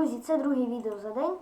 Друзі, це друге відео за день.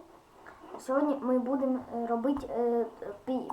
Сьогодні ми будемо е, робити е,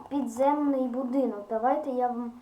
підземний будинок. Давайте я вам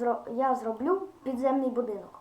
е, я зроблю підземний будинок.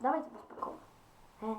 Давайте без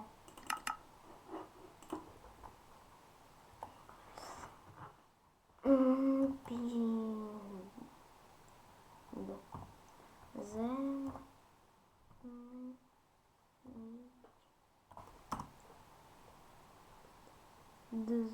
Дз.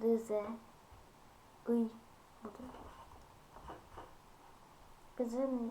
ДЗ. Ий. Буде. Підземний.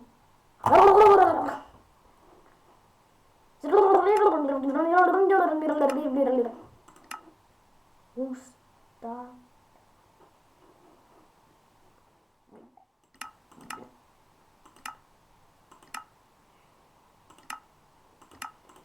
Уста.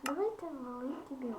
Давайте великий біом.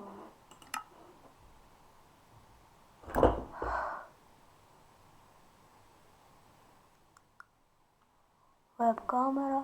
Веб-камера.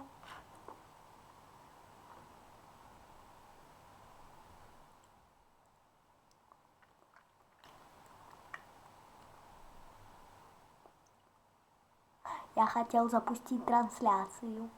Я хотел запустить трансляцию.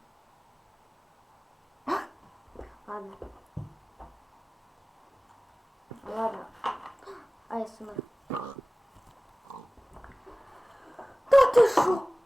Ладно. Ладно. АСМР. Да ты шо?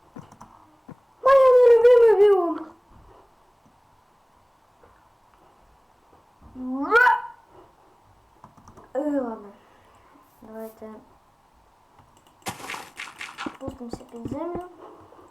Спустимся под землю.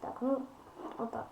Так, ну, вот так.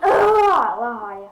А, лагає.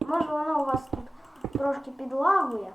Може воно у вас тут трошки підлагує,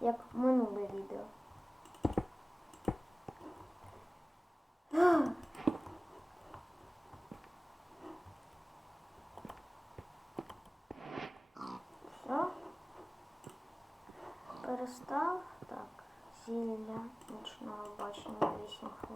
як минуле відео.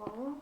8 хвилин.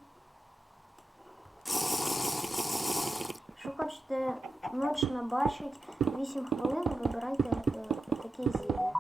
Якщо хочете ночно бачить 8 хвилин, вибирайте е, таке зілля.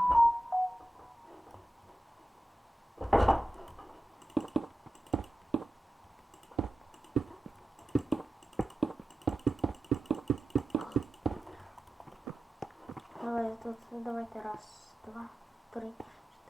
Давай тут давайте раз, два, три,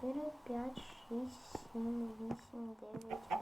чотири, п'ять, шість, сім, вісім, дев'ять,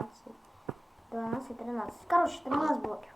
десять, одинадцять, дванадцять, тринадцять. Коротше, 13 блоків.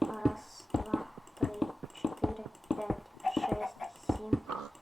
Раз, два, три, чотири, п'ять, шесть, сім,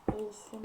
вісім,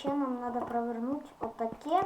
І ще нам треба провернути отаке.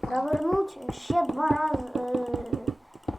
Провернуть ще два рази, е,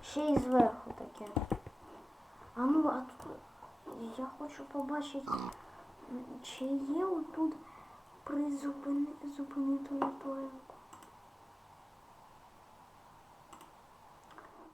ще й зверху таке. А ну, а тут я хочу побачити, м, чи є отут призупини зупинити латоїнку.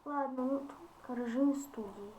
Ладно, ну тут режим студії.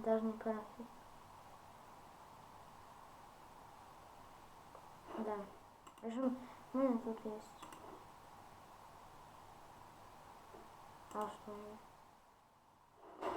Даже не профиль. Да. Режим. У меня тут есть. А что?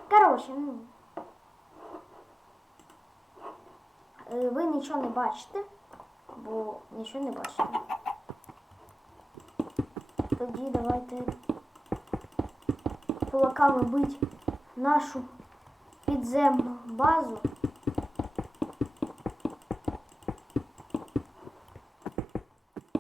Короче, ну. Е, Ви нічого не бачите, бо нічого не бачите. Тоді давайте кулаками бить нашу підземну базу.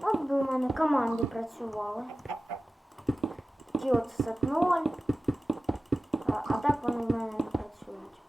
От би у мене команди працювали. Ті от 0. А, а так вони в мене не працюють.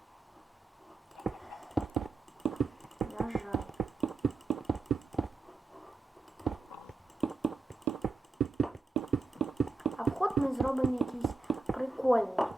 На жаль. А вход ми зробимо якийсь прикольний.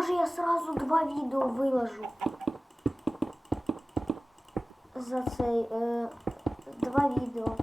Може я сразу два відео виложу. За цей е, два відео.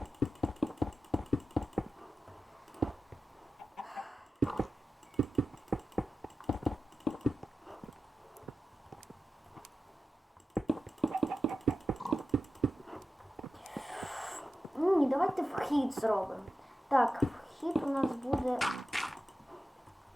Ні, давайте вхід зробимо. Так, вхід у нас буде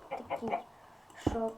такий, що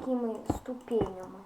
такими ступенями.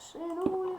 Шируля.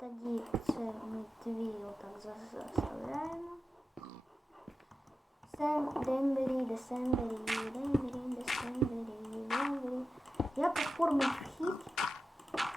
Тоді це ми дві отак за- заставляємо. Дембері, десембері, дембері, десембері, дембері. Як оформити вхід?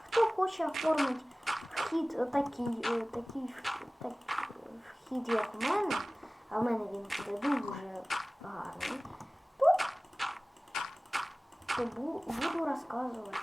Хто хоче оформити вхід е, такий, такий в- так, вхід, як у мене, а в мене він буде дуже гарний, то, то буду розказувати.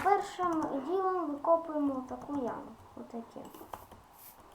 першим ділом викопуємо таку яму. Отаке.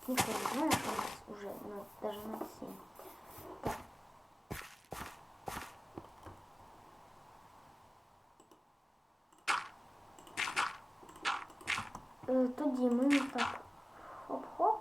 Ніхто не знає, що у нас вже на, даже на 7. Так. Е, Тоді ми так хоп-хоп.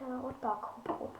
Е, Отак хоп-хоп.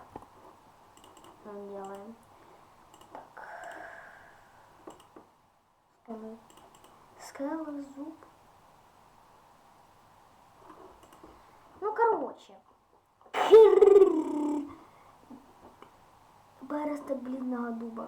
Мы делаем. Скалы. Скалы, зуб. Ну, короче. Бересток блідного дуба.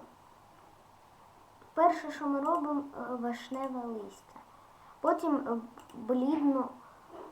Перше, що ми робимо, е, вишневе листя. Потім е, блідно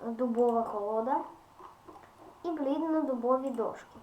дубова колода і блідно-дубові дошки.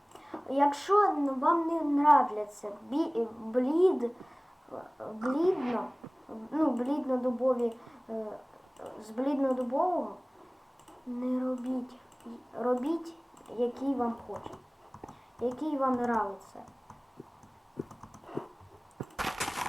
Якщо вам не нравляться блід, блідно, ну, блідно-дубові, е, з блідно-дубового, не робіть. Робіть, який вам хоче, який вам нравиться,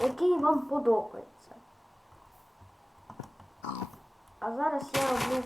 який вам подобається. А зараз я роблю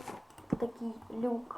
такий люк.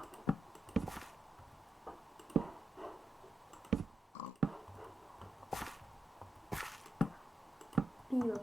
Пиво.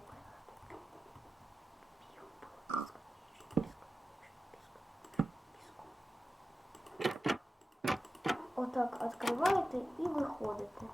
Отак відкриваєте і виходите.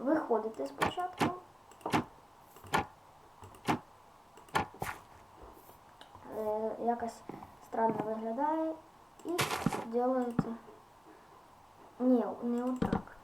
Виходите спочатку. Е, якось странно виглядає і делаєте. Ні, не отак.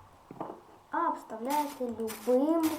А обставляєте любим,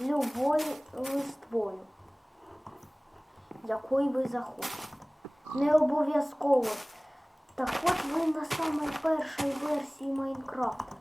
любою листвою, якою ви захочете. Не обов'язково. Та хоч ви на самій першій версії Майнкрафта.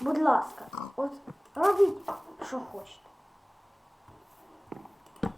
Будь ласка, от робіть, що хочете.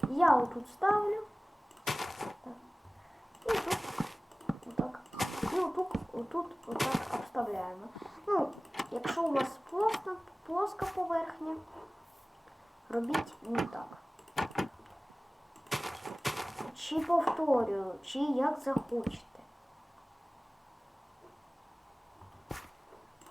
Я отут ставлю. І тут отак. І отут, отут отак обставляємо. Ну, якщо у вас плоска, плоска поверхня, робіть не так. Чи повторюю, чи як захочете.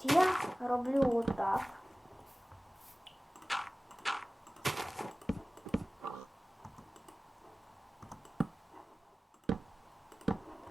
Я роблю отак.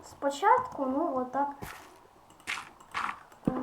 Спочатку, ну, отак,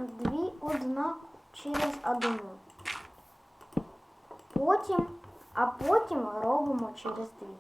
дві одна через одну. Потім, а потім робимо через дві.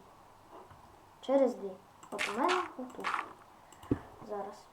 Через дві. От у мене отут. Зараз.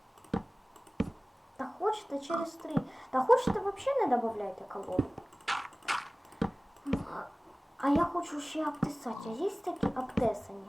Та а через три. Та хочете вообще не додавайте колоду. А я хочу ще обтесать. А есть такие обтесані?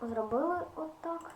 Зробили отак.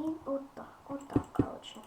І отак, отак, коротше.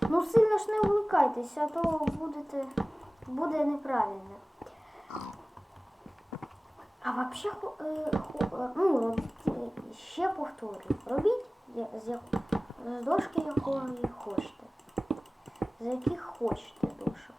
Ну сильно ж не вмикайтеся, а то будете, буде неправильно. А хо- е, е, ну, е, ще повторюю, робіть з, з дошки якої хочете. З яких хочете дошок.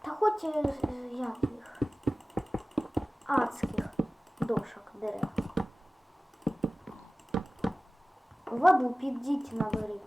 Та хоч як їх? Адських дерев. Воду підіть наберіть.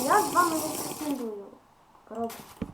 Я з вами не претендую. Роб...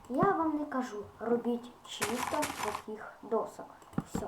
Я вам не кажу, робіть чисто таких досок. Все.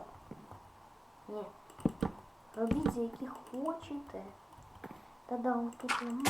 Ні. Робіть за яких хочете. Тогда он тут ломаем.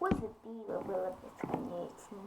Ой, за пиво было бесконечно.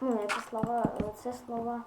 Ну, это слова, все слова.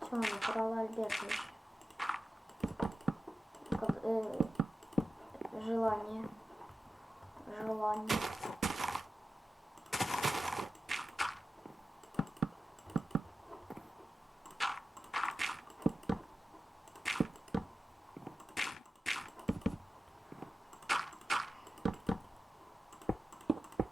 Все, набрала ну, Альбертович. Как, э, желание. Желание.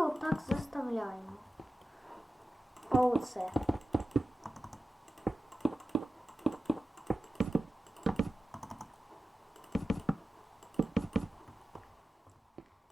Отак заставляємо. Оце.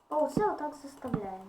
Оце отак заставляємо.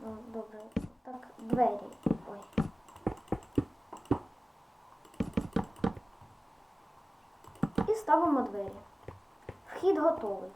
Ну, добре. Так, двері. Ой. І ставимо двері. Вхід готовий.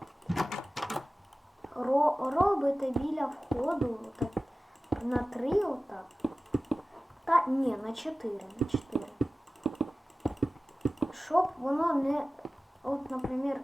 Ро- робите біля входу так, на три отак. Та ні, на чотири, на чотири. Щоб воно не, от, наприклад,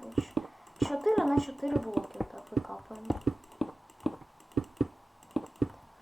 4 на 4 блоки отак викапуємо.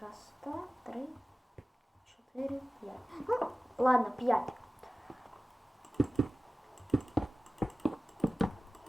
Раз, два, три, чотири, п'ять. Ну, ладно, п'ять.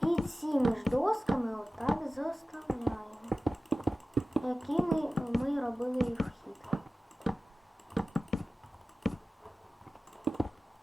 І цими ж досками отак заставляємо, якими ми робили і вхід.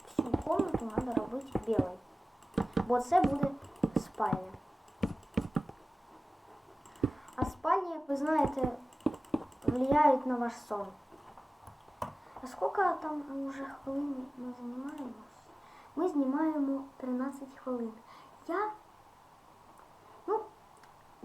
Всю комнату треба робити білою, бо це буде спальня. А спальні, як ви знаєте, влияють на ваш сон. А скільки там вже хвилин ми знімаємось? Ми знімаємо 13 хвилин. Я Ну,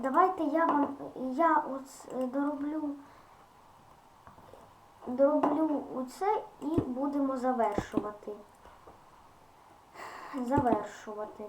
давайте я вам, я от е, дороблю, дороблю оце і будемо завершувати. Завершувати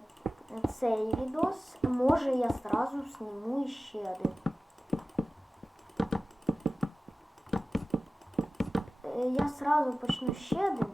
цей відос. Може я зразу зніму ще один. Е, Я сразу почну ще один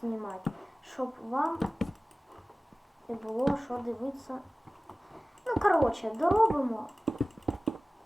знімати, щоб вам було що дивитися Ну, коротше, доробимо.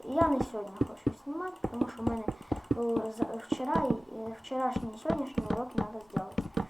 Я не сьогодні хочу знімати, тому що в мене вчора і е, вчорашній і сьогоднішній урок треба зробити.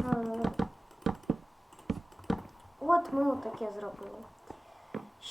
Е, От ми отаке зробили.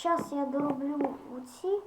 Зараз я дороблю оці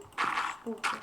штуки.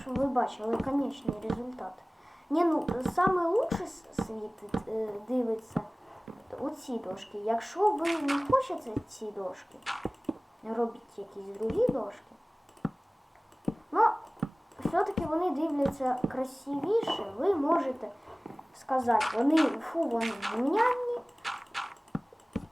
Щоб ви бачили конечний результат. Ні, ну саме лучше світ е, оці дошки. Якщо ви не хочете ці дошки, робіть якісь другі дошки. Ну, все-таки вони дивляться красивіше, ви можете сказати, вони фу, вони гімняні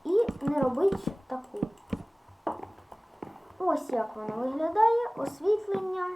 і не робити таку. Ось як воно виглядає, освітлення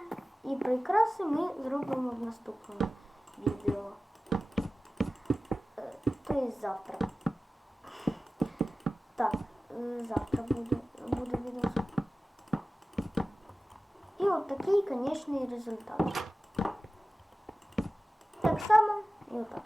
і прикраси ми зробимо в наступному відео. Тобто завтра. Завтра буде, буде відео от такий конечний результат. Так само і отак.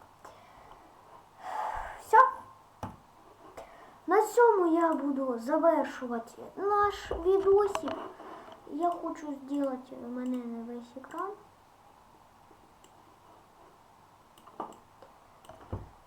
Все. На цьому я буду завершувати наш відосик. Я хочу зробити у мене на весь екран.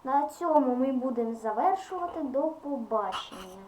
На цьому ми будемо завершувати. До побачення.